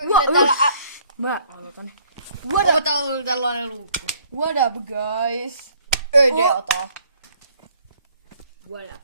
Täällä, ä, Mä aloitan. What up, tällainen luukku. what up guys? Ei ne ota. What up?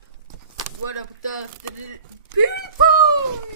What up the, the, the people?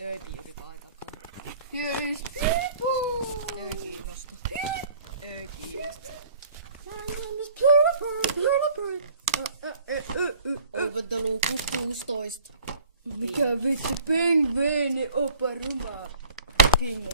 Ei kiinnosta ainakaan. Here is people. Ei kiinnosta. My name is Beautiful. Uh, uh, uh, uh, uh. Open the luukku 16. Mikä vittu pingviini opa ruma? Pingumo.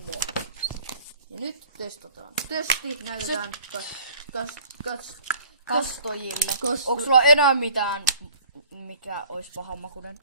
Ja nyt testataan. Testi näytetään kas, kas, kas, Kastojille. Kasto- Onko sulla enää mitään, mikä olisi pahanmakuinen?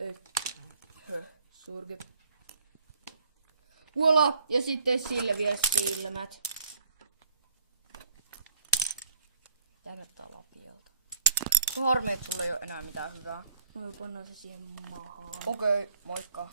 Ei. Höh, surke. Voila! Ja sitten sille vielä silmät. Tää näyttää lapiolta. Harmi, että sulla ei ole enää mitään hyvää. Mä pannaan se siihen maahan. Okei, okay, moikka.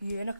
Hieno.